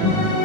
嗯